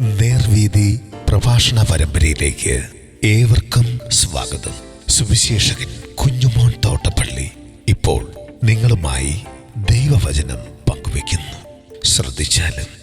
നേർവീതി പ്രഭാഷണ പരമ്പരയിലേക്ക് ഏവർക്കും സ്വാഗതം. സുവിശേഷകൻ കുഞ്ഞുമോൻ തോട്ടപ്പള്ളി ഇപ്പോൾ നിങ്ങളുമായി ദൈവവചനം പങ്കുവയ്ക്കുന്നു. ശ്രദ്ധിച്ചാലും.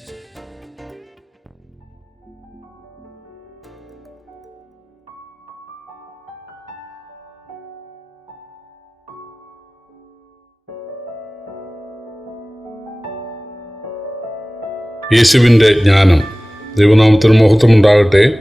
യേശുവിന്റെ ജ്ഞാനം ദൈവനാമത്തിന് മഹത്വമുണ്ടാകട്ടെ.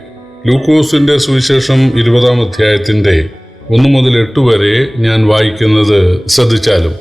ലൂക്കോസിന്റെ സുവിശേഷം ഇരുപതാം അധ്യായത്തിന്റെ ഒന്നു മുതൽ എട്ട് വരെ ഞാൻ വായിക്കുന്നത് ശ്രദ്ധിച്ചാലും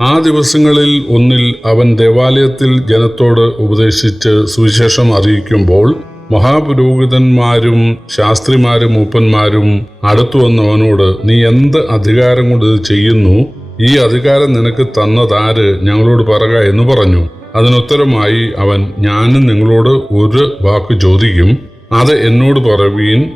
ആ ദിവസങ്ങളിൽ ഒന്നിൽ അവൻ ദേവാലയത്തിൽ ജനത്തോട് ഉപദേശിച്ച് സുവിശേഷം അറിയിക്കുമ്പോൾ മഹാപുരോഹിതന്മാരും ശാസ്ത്രിമാരും മൂപ്പന്മാരും അടുത്തു വന്നവനോട് നീ എന്ത് അധികാരം കൊണ്ട് ഇത് ചെയ്യുന്നു? ഈ അധികാരം നിനക്ക് തന്നതാര്? ഞങ്ങളോട് പറക എന്ന് പറഞ്ഞു. അതിനുത്തരമായി അവൻ ഞാനും നിങ്ങളോട് ഒരു വാക്ക് ചോദിക്കും. അത് എന്നോട് പറവീൻ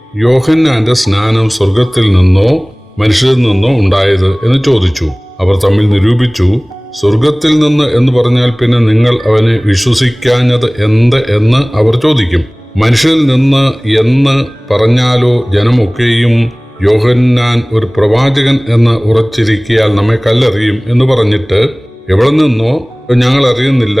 യോഹന്നാന്റെ സ്നാനം സ്വർഗത്തിൽ നിന്നോ മനുഷ്യരിൽ നിന്നോ ഉണ്ടായത്? എന്ന് ചോദിച്ചു. അവർ തമ്മിൽ നിരൂപിച്ചു സ്വർഗത്തിൽ നിന്ന് എന്ന് പറഞ്ഞാൽ പിന്നെ നിങ്ങൾ അവനെ വിശ്വസിക്കാഞ്ഞത് എന്ത് എന്ന് അവർ ചോദിക്കും. മനുഷ്യരിൽ നിന്ന് എന്ന് പറഞ്ഞാലോ ജനമൊക്കെയും യോഹന്നാൻ ഒരു പ്രവാചകൻ എന്ന് ഉറച്ചിരിക്കിയാൽ നമ്മെ കല്ലെറിയും എന്ന് പറഞ്ഞിട്ട് എവിടെ നിന്നോ ഞങ്ങൾ അറിയുന്നില്ല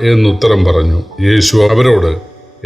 എന്നുത്തരം പറഞ്ഞു. യേശു അവരോട്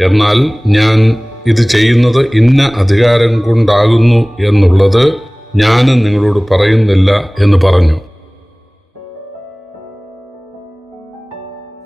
എന്നാൽ ഞാൻ ഇത് ചെയ്യുന്നത് ഇന്ന അധികാരം കൊണ്ടാകുന്നു എന്നുള്ളത് ഞാനും നിങ്ങളോട് പറയുന്നില്ല എന്ന് പറഞ്ഞു.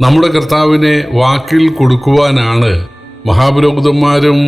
നമ്മുടെ കർത്താവിനെ വാക്കിൽ കൊടുക്കുവാനാണ് മഹാപുരോഹിതന്മാരും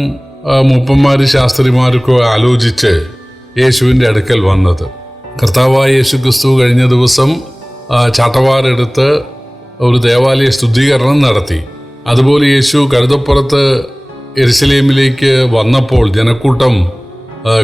മൂപ്പന്മാരും ശാസ്ത്രിമാരൊക്കെ ആലോചിച്ച് യേശുവിന്റെ അടുക്കൽ വന്നത്. കർത്താവായ യേശു ക്രിസ്തു കഴിഞ്ഞ ദിവസം ചാട്ടവാരെടുത്ത് ഒരു ദേവാലയ ശുദ്ധീകരണം നടത്തി. അതുപോലെ യേശു കഴുതപ്പുറത്ത് എരുസലേമിലേക്ക് വന്നപ്പോൾ ജനക്കൂട്ടം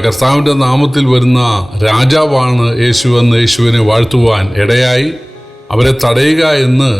കർത്താവിന്റെ നാമത്തിൽ വരുന്ന രാജാവാണ് യേശു എന്ന് യേശുവിനെ വാഴ്ത്തുവാൻ ഇടയായി. അവരെ തടയുക എന്ന്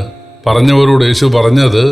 പറഞ്ഞവരോട് യേശു പറഞ്ഞത്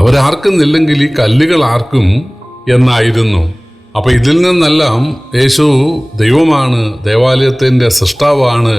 അവരാർക്കും ഇല്ലെങ്കിൽ ഈ കല്ലുകൾ ആർക്കും എന്നായിരുന്നു. അപ്പോൾ ഇതിൽ നിന്നെല്ലാം യേശു ദൈവമാണ് ദേവാലയത്തിന്റെ സൃഷ്ടാവാണ്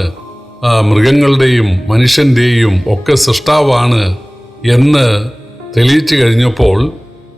മൃഗങ്ങളുടെയും മനുഷ്യന്റെയും ഒക്കെ സൃഷ്ടാവാണ് എന്ന് തെളിയിച്ചു കഴിഞ്ഞപ്പോൾ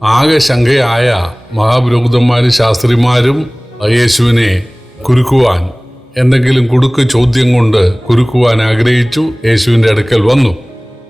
ആകെ ശങ്കയായ മഹാപുരോഹിതന്മാരും ശാസ്ത്രിമാരും യേശുവിനെ കുരുക്കുവാൻ എന്തെങ്കിലും കുടുക്ക് ചോദ്യം കൊണ്ട് കുരുക്കുവാൻ ആഗ്രഹിച്ചു യേശുവിന്റെ അടുക്കൽ വന്നു.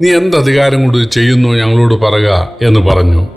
നീ എന്ത് അധികാരം കൊണ്ട് ചെയ്യുന്നു? ഞങ്ങളോട് പറയുക എന്ന് പറഞ്ഞു.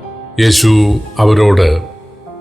യേശു അവരോട്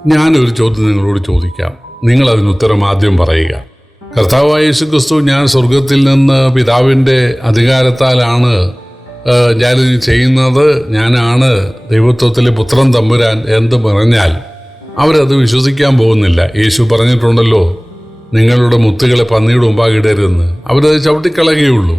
ഞാനൊരു ചോദ്യം നിങ്ങളോട് ചോദിക്കാം. ഉത്തരം ആദ്യം പറയുക. കർത്താവായ യേശു ക്രിസ്തു ഞാൻ സ്വർഗത്തിൽ നിന്ന് പിതാവിന്റെ അധികാരത്താലാണ് ഞാനിത് ചെയ്യുന്നത്. ഞാനാണ് ദൈവത്വത്തിലെ പുത്രൻ തമ്പുരാൻ എന്ന് പറഞ്ഞാൽ അവരത് വിശ്വസിക്കാൻ പോകുന്നില്ല. യേശു പറഞ്ഞിട്ടുണ്ടല്ലോ നിങ്ങളുടെ മുത്തുകളെ പന്നിയുടെ മുമ്പാകെ ഇടരുതെന്ന് അവരത് ചവിട്ടിക്കളയുകയുള്ളൂ.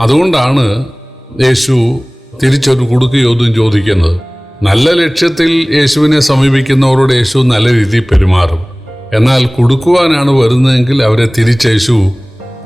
അതുകൊണ്ടാണ് യേശു തിരിച്ചൊരു കുടുക്ക് ചോദ്യം ചോദിക്കുന്നത്. നല്ല ലക്ഷ്യത്തിൽ യേശുവിനെ സമീപിക്കുന്നവരോട് യേശു നല്ല രീതിയിൽ പെരുമാറും. എന്നാൽ കൊടുക്കുവാനാണ് വരുന്നതെങ്കിൽ അവരെ തിരിച്ചേശു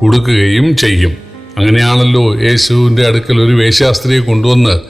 കൊടുക്കുകയും ചെയ്യും. അങ്ങനെയാണല്ലോ യേശുവിന്റെ അടുക്കൽ ഒരു വേശ്യാസ്ത്രീയെ കൊണ്ടുവന്ന്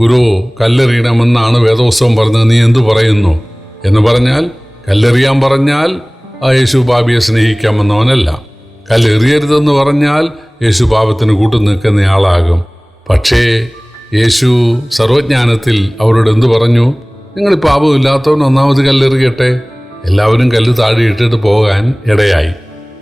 ഗുരു കല്ലെറിയണമെന്നാണ് വേദോത്സവം പറഞ്ഞത് നീ എന്തു പറയുന്നു? എന്ന് പറഞ്ഞാൽ കല്ലെറിയാൻ പറഞ്ഞാൽ ആ യേശു ബാബിയെ സ്നേഹിക്കാമെന്നവനല്ല. കല്ലെറിയരുതെന്ന് പറഞ്ഞാൽ യേശു പാപത്തിന് കൂട്ടു നിൽക്കുന്നയാളാകും പക്ഷേ യേശു സർവജ്ഞാനത്തിൽ അവരോട് എന്തു പറഞ്ഞു? നിങ്ങൾ പാപമില്ലാത്തവൻ ഒന്നാമത് കല്ലെറിയട്ടെ? എല്ലാവരും കല്ല് താഴെ ഇട്ടിട്ട് പോകാൻ ഇടയായി.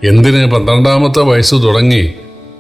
എന്തിന് പന്ത്രണ്ടാമത്തെ വയസ്സ് തുടങ്ങി?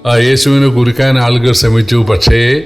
ആ യേശുവിനെ കുരുക്കാൻ ആളുകൾ ശ്രമിച്ചു. പക്ഷേ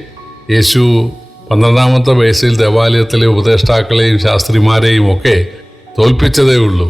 യേശു പന്ത്രണ്ടാമത്തെ വയസ്സിൽ ദേവാലയത്തിലെ ഉപദേഷ്ടാക്കളെയും ശാസ്ത്രിമാരെയും ഒക്കെ തോൽപ്പിച്ചതേ ഉള്ളൂ.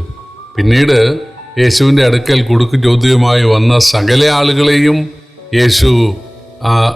പിന്നീട് യേശുവിന്റെ അടുക്കൽ കുടുക്ക് ചോദ്യവുമായി വന്ന സകല ആളുകളെയും യേശു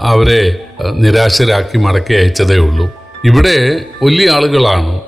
അവരെ നിരാശരാക്കി മടക്കി അയച്ചതേ ഉള്ളൂ. ഇവിടെ വലിയ ആളുകളാണ്.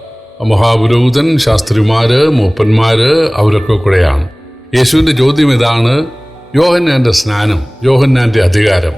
മഹാപുരോഹിതൻ ശാസ്ത്രിമാര് മൂപ്പന്മാര് അവരൊക്കെ കൂടെയാണ്. യേശുവിന്റെ ചോദ്യം ഇതാണ് യോഹന്നാന്റെ സ്നാനം യോഹന്നാന്റെ അധികാരം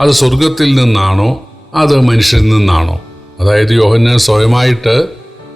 അത് സ്വർഗത്തിൽ നിന്നാണോ അത് മനുഷ്യരിൽ നിന്നാണോ? അതായത് യോഹന്നാൻ സ്വയമായിട്ട്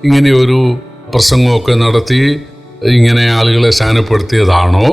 ഇങ്ങനെ ഒരു പ്രസംഗമൊക്കെ നടത്തി ഇങ്ങനെ ആളുകളെ സ്നാനപ്പെടുത്തിയതാണോ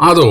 അതോ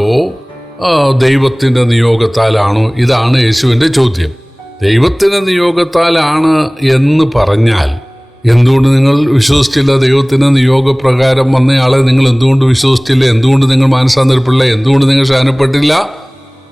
ദൈവത്തിന്റെ നിയോഗത്താലാണോ? ഇതാണ് യേശുവിന്റെ ചോദ്യം. ദൈവത്തിന്റെ നിയോഗത്താലാണ് എന്ന് പറഞ്ഞാൽ എന്തുകൊണ്ട് നിങ്ങൾ വിശ്വസിച്ചില്ല ദൈവത്തിന് നിയോഗപ്രകാരം വന്നയാളെ നിങ്ങൾ എന്തുകൊണ്ട് വിശ്വസിച്ചില്ല? എന്തുകൊണ്ട് നിങ്ങൾ മാനസാന്തരപ്പെടില്ല എന്തുകൊണ്ട് നിങ്ങൾ ശാനപ്പെട്ടില്ല?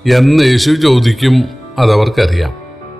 എന്ന് യേശു ചോദിക്കും. അതവർക്കറിയാം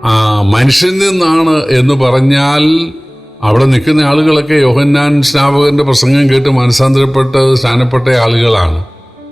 ആ മനുഷ്യൻ നിന്നാണ് എന്ന് പറഞ്ഞാൽ അവിടെ നിൽക്കുന്ന ആളുകളൊക്കെ യോഹന്നാൻ സ്നാപകന്റെ പ്രസംഗം കേട്ട് മനസാന്തരപ്പെട്ട് സ്നാനപ്പെട്ട ആളുകളാണ്.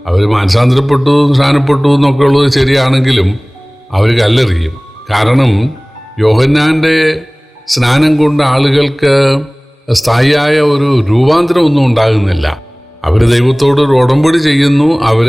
അവർ മനസാന്തരപ്പെട്ടു സ്നാനപ്പെട്ടു എന്നൊക്കെ ഉള്ളത് ശരിയാണെങ്കിലും അവർ കല്ലെറിയും. കാരണം യോഹന്നാന്റെ സ്നാനം കൊണ്ട് ആളുകൾക്ക് സ്ഥായിയായ ഒരു രൂപാന്തരം ഒന്നും ഉണ്ടാകുന്നില്ല. അവർ ദൈവത്തോട് ഒരു ഉടമ്പടി ചെയ്യുന്നു. അവർ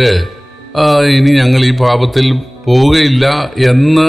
ഇനി ഞങ്ങൾ ഈ പാപത്തിൽ പോവുകയില്ല എന്ന്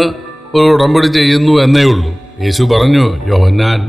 ഒരു ഉടമ്പടി ചെയ്യുന്നു എന്നേ ഉള്ളൂ. യേശു പറഞ്ഞു യോഹന്നാൻ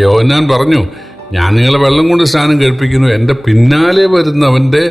യോഹന്നാൻ പറഞ്ഞു ഞാൻ നിങ്ങളെ വെള്ളം കൊണ്ട് സ്നാനം കഴിപ്പിക്കുന്നു. എന്റെ പിന്നാലെ വരുന്നവന്റെ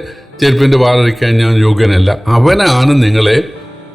ചെരുപ്പിന്റെ പാലടിക്കാൻ ഞാൻ യോഗ്യനല്ല. അവനാണ് നിങ്ങളെ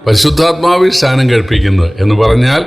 പരിശുദ്ധാത്മാവിൽ സ്നാനം കഴിപ്പിക്കുന്നത്. എന്ന് പറഞ്ഞാൽ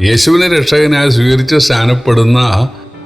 യേശുവിനെ രക്ഷകനായി സ്വീകരിച്ച് സ്ഥാനപ്പെടുന്ന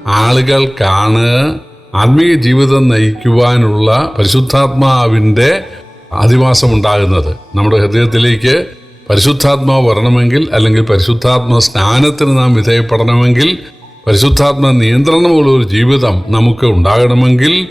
ആളുകൾക്കാണ് ആത്മീയ ജീവിതം നയിക്കുവാനുള്ള പരിശുദ്ധാത്മാവിന്റെ അധിവാസം ഉണ്ടാകുന്നത് നമ്മുടെ ഹൃദയത്തിലേക്ക് പരിശുദ്ധാത്മാവ് വരണമെങ്കിൽ അല്ലെങ്കിൽ പരിശുദ്ധാത്മ സ്നാനത്തിന് നാം വിധേയപ്പെടണമെങ്കിൽ പരിശുദ്ധാത്മ നിയന്ത്രണമുള്ള ഒരു ജീവിതം നമുക്ക് ഉണ്ടാകണമെങ്കിൽ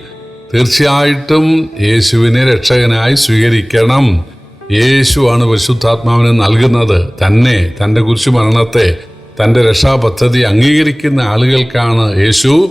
തീർച്ചയായിട്ടും യേശുവിനെ രക്ഷകനായി സ്വീകരിക്കണം. യേശുവാണ് പരിശുദ്ധാത്മാവിനെ നൽകുന്നത്. തന്നെ തന്റെ കുരിശു മരണത്തെ തന്റെ രക്ഷാപദ്ധതി അംഗീകരിക്കുന്ന ആളുകൾക്കാണ് യേശു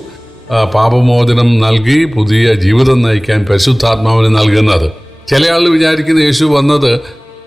പാപമോചനം നൽകി പുതിയ ജീവിതം നയിക്കാൻ പരിശുദ്ധാത്മാവിന് നൽകുന്നത്. ചില ആൾ വിചാരിക്കുന്ന യേശു വന്നത്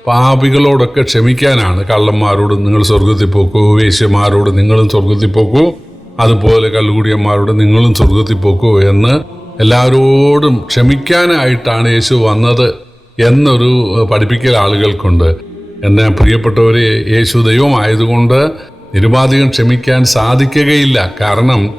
പാപികളോടൊക്കെ ക്ഷമിക്കാനാണ്. കള്ളന്മാരോട് നിങ്ങൾ സ്വർഗത്തിൽ പോക്കൂ വേശ്യമാരോട് നിങ്ങളും സ്വർഗത്തിൽ പോക്കൂ അതുപോലെ കള്ളുകൂടിയന്മാരോട് നിങ്ങളും സ്വർഗത്തിൽ പോക്കൂ എന്ന് എല്ലാവരോടും ക്ഷമിക്കാനായിട്ടാണ് യേശു വന്നത്. എന്നൊരു പഠിപ്പിക്കൽ ആളുകൾക്കുണ്ട്. എന്നെ പ്രിയപ്പെട്ടവർ യേശു ദൈവമായതുകൊണ്ട് നിരുപാധികം ക്ഷമിക്കാൻ സാധിക്കുകയില്ല. കാരണം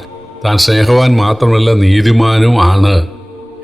താൻ സ്നേഹവാൻ മാത്രമല്ല നീതിമാനും ആണ്.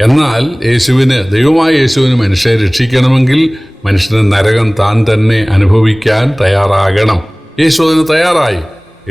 എന്നാൽ യേശുവിന് ദൈവമായ യേശുവിന് മനുഷ്യരെ രക്ഷിക്കണമെങ്കിൽ മനുഷ്യന് നരകം താൻ തന്നെ അനുഭവിക്കാൻ തയ്യാറാകണം. യേശു അതിന് തയ്യാറായി.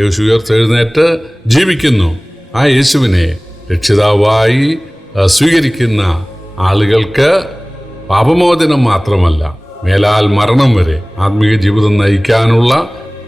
യേശു ഉയർത്തെഴുന്നേറ്റ് ജീവിക്കുന്നു. ആ യേശുവിനെ രക്ഷിതാവായി സ്വീകരിക്കുന്ന ആളുകൾക്ക് പാപമോചനം മാത്രമല്ല മേലാൽ മരണം വരെ ആത്മീയ ജീവിതം നയിക്കാനുള്ള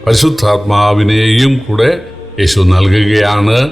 പരിശുദ്ധാത്മാവിനെയും കൂടെ യേശു നൽകുകയാണ്.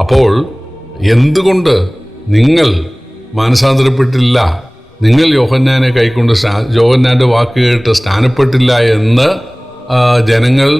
അപ്പോൾ എന്തുകൊണ്ട് നിങ്ങൾ മാനസാന്തരപ്പെട്ടില്ല നിങ്ങൾ യോഹന്നാനെ കൈക്കൊണ്ട് സ്നാ- യോഹന്നാന്റെ വാക്ക് കേട്ട് സ്നാനപ്പെട്ടില്ല എന്ന് ജനങ്ങൾ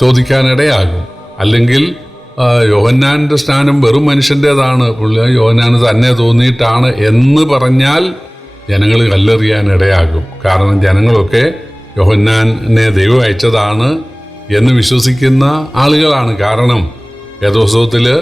ചോദിക്കാനിടയാകും. അല്ലെങ്കിൽ യോഹന്നാന്റെ സ്നാനം വെറും മനുഷ്യന്റെതാണ് പുള്ളി യോഹന്നാന് തന്നെ തോന്നിയിട്ടാണ് എന്ന് പറഞ്ഞാൽ ജനങ്ങൾ കല്ലെറിയാൻ ഇടയാകും കാരണം ജനങ്ങളൊക്കെ യോഹന്നാനെ ദൈവം അയച്ചതാണ് എന്ന് വിശ്വസിക്കുന്ന ആളുകളാണ്. കാരണം യഥോത്സവത്തിൽ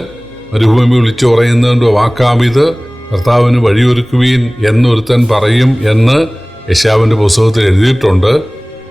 മരുഭൂമി വിളിച്ചു പറയുന്നതിന്റെ വാക്കാമിത് കർത്താവിന് വഴിയൊരുക്കുവീൻ എന്നൊരുത്തൻ പറയും എന്ന് യശാവിന്റെ പുസ്തകത്തിൽ എഴുതിയിട്ടുണ്ട്.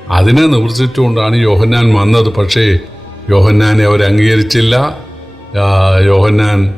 അതിനെ നിവർത്തിച്ചുകൊണ്ടാണ് യോഹന്നാൻ വന്നത്. പക്ഷേ യോഹന്നാനെ അവർ അംഗീകരിച്ചില്ല. യോഹന്നാൻ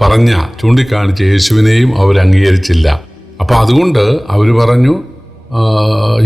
പറഞ്ഞ ചൂണ്ടിക്കാണിച്ച യേശുവിനെയും അവർ അംഗീകരിച്ചില്ല. അപ്പം അതുകൊണ്ട് അവർ പറഞ്ഞു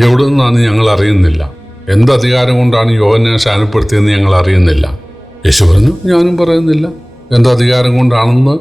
എവിടെ നിന്നാണ് ഞങ്ങൾ അറിയുന്നില്ല? എന്ത് അധികാരം കൊണ്ടാണ് യോഹന്നാൻ ശാനപ്പെടുത്തിയെന്ന് ഞങ്ങൾ അറിയുന്നില്ല? യേശു പറഞ്ഞു ഞാനും പറയുന്നില്ല. എന്ത് അധികാരം കൊണ്ടാണെന്ന്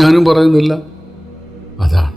ഞാനും പറയുന്നില്ല. അതാണ്.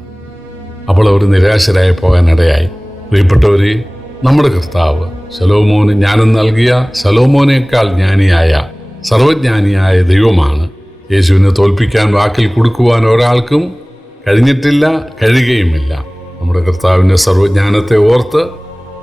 അപ്പോൾ അവർ നിരാശരായി പോകാനിടയായി. പ്രിയപ്പെട്ടവർ നമ്മുടെ കർത്താവ് ശലോമോന് ജ്ഞാനം നൽകിയ ശലോമോനേക്കാൾ ജ്ഞാനിയായ സർവജ്ഞാനിയായ ദൈവമാണ്. യേശുവിനെ തോൽപ്പിക്കാൻ വാക്കിൽ കൊടുക്കുവാൻ ഒരാൾക്കും കഴിഞ്ഞിട്ടില്ല കഴിയുകയുമില്ല. നമ്മുടെ കർത്താവിന്റെ സർവജ്ഞാനത്തെ ഓർത്ത്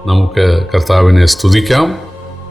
നമുക്ക് കർത്താവിനെ സ്തുതിക്കാം.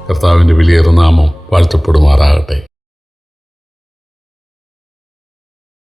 കർത്താവിന്റെ വലിയ നാമം വാഴ്ത്തപ്പെടുമാറാകട്ടെ.